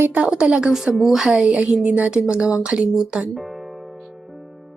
May tao talagang sa buhay ay hindi natin magawang kalimutan.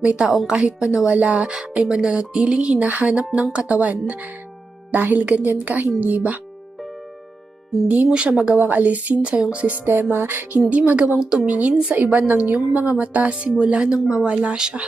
May taong kahit pa nawala ay mananatiling hinahanap ng katawan. Dahil ganyan ka, hindi ba? Hindi mo siya magawang alisin sa iyong sistema, hindi magawang tumingin sa iba ng iyong mga mata simula nang mawala siya.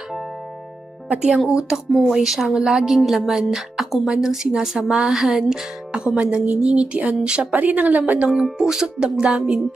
Pati ang utak mo ay siyang laging laman, ako man ang sinasamahan, ako man ang iningitian, siya pa rin ang laman ng iyong puso't damdamin.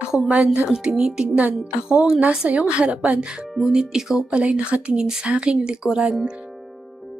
Ako man ang tinitignan, ako ang nasa iyong harapan, ngunit ikaw pala'y nakatingin sa aking likuran.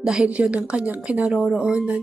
Dahil yon ang kanyang kinaroroonan.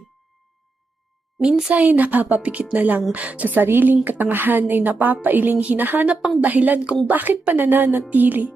Minsay napapapikit na lang sa sariling katangahan ay napapailing hinahanap ang dahilan kung bakit pa nananatili.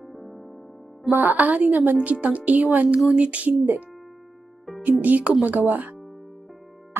Maaari naman kitang iwan ngunit hindi. Hindi ko magawa.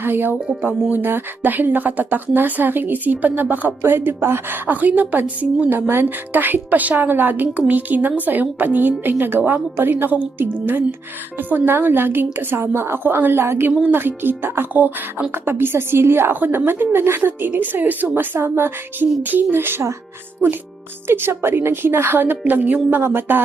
Ayaw ko pa muna dahil nakatatak na sa aking isipan na baka pwede pa. Ako'y napansin mo naman kahit pa siya ang laging kumikinang sa iyong paningin ay nagawa mo pa rin akong tignan. Ako na ang laging kasama. Ako ang lagi mong nakikita. Ako ang katabi sa silya. Ako naman ang nananatiling sa iyo sumasama. Hindi na siya. Ngunit bakit siya pa rin ang hinahanap ng iyong mga mata?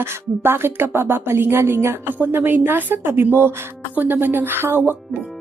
Bakit ka pa ba palingalinga? Ako na may nasa tabi mo. Ako naman ang hawak mo.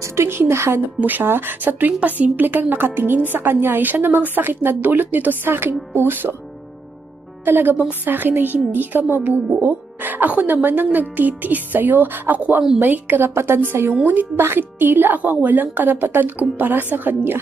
Sa tuwing hinahanap mo siya, sa tuwing pasimple kang nakatingin sa kanya, ay siya namang sakit na dulot nito sa aking puso. Talaga bang sa akin ay hindi ka mabubuo? Ako naman ang nagtitiis sa'yo, ako ang may karapatan sa'yo, ngunit bakit tila ako ang walang karapatan kumpara sa kanya?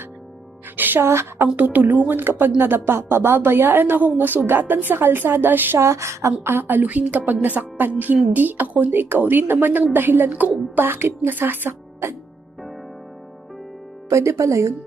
Siya ang tutulungan kapag nadapa, pababayaan akong nasugatan sa kalsada, siya ang aaluhin kapag nasaktan, hindi ako na ikaw rin naman ang dahilan kung bakit nasasaktan. Pwede pala yun.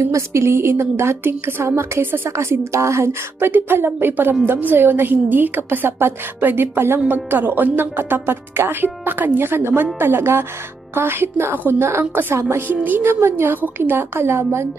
Yung mas piliin ng dating kasama kesa sa kasintahan, pwede palang may paramdam sa'yo na hindi ka pasapat, pwede palang magkaroon ng katapat kahit pa kanya ka naman talaga, kahit na ako na ang kasama, hindi naman niya ako kinakalaman.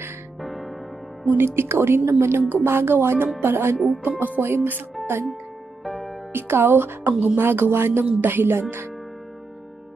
Ngunit ikaw rin naman ang gumagawa ng paraan upang ako ay masaktan. Ikaw ang gumagawa ng dahilan.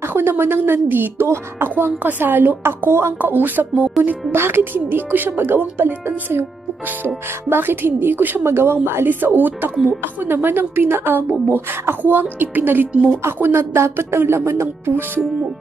Ako naman ang nandito, ako ang kasalo, ako ang kausap mo. Ngunit bakit hindi ko siya magawang palitan sa iyong puso? Bakit hindi ko siya magawang maalis sa utak mo? Ako naman ang pinaamo mo, ako ang ipinalit mo, ako na dapat ang laman ng puso mo.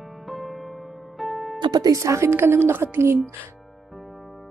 Dapat ay sa akin ka lang nakatingin.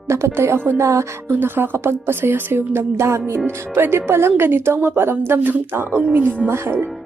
Dapat ay ako na ang nakakapagpasaya sa iyong damdamin. Pwede palang ganito ang maparamdam ng taong minamahal.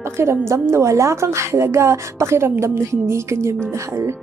Pakiramdam na wala kang halaga, pakiramdam na hindi ka niya minahal.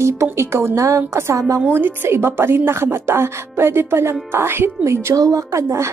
Tipong ikaw na ang kasama ngunit sa iba pa rin nakamata, pwede palang kahit may jowa ka na,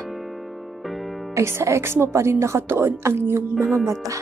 ay sa ex mo pa rin nakatuon ang iyong mga mata.